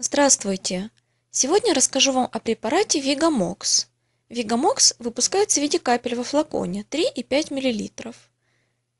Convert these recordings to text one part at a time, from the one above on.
Здравствуйте! Сегодня расскажу вам о препарате Вигамокс. Вигамокс выпускается в виде капель во флаконе 3 и 5 мл.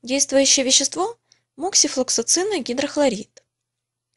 Действующее вещество – моксифлоксацина гидрохлорид.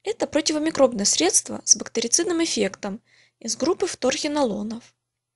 Это противомикробное средство с бактерицидным эффектом из группы фторхинолонов.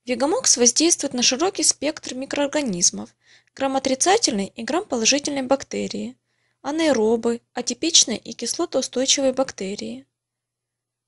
Вигамокс воздействует на широкий спектр микроорганизмов, грамотрицательной и грамположительной бактерии, анаэробы, атипичные и кислотоустойчивые бактерии.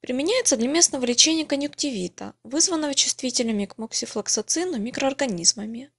Применяется для местного лечения конъюнктивита, вызванного чувствительными к моксифлоксацину микроорганизмами.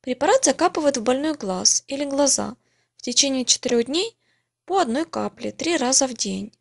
Препарат закапывают в больной глаз или глаза в течение 4 дней по одной капле 3 раза в день.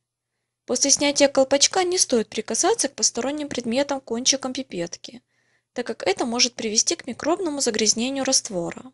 После снятия колпачка не стоит прикасаться к посторонним предметам кончиком пипетки, так как это может привести к микробному загрязнению раствора.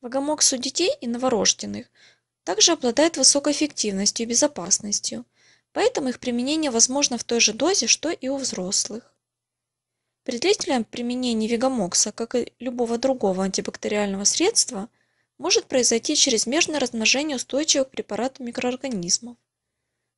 Вагомокс у детей и новорожденных также обладает высокой эффективностью и безопасностью, поэтому их применение возможно в той же дозе, что и у взрослых. При длительном применении вегамокса, как и любого другого антибактериального средства, может произойти чрезмерное размножение устойчивых к препарату микроорганизмов.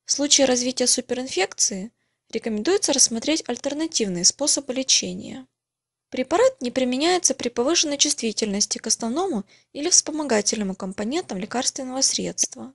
В случае развития суперинфекции рекомендуется рассмотреть альтернативные способы лечения. Препарат не применяется при повышенной чувствительности к основному или вспомогательному компонентам лекарственного средства.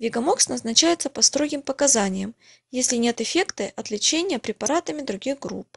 Вигамокс назначается по строгим показаниям, если нет эффекта от лечения препаратами других групп.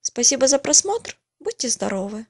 Спасибо за просмотр, будьте здоровы!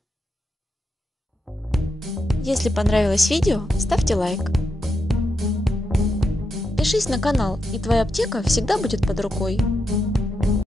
Если понравилось видео, ставьте лайк. Подпишись на канал, и твоя аптека всегда будет под рукой.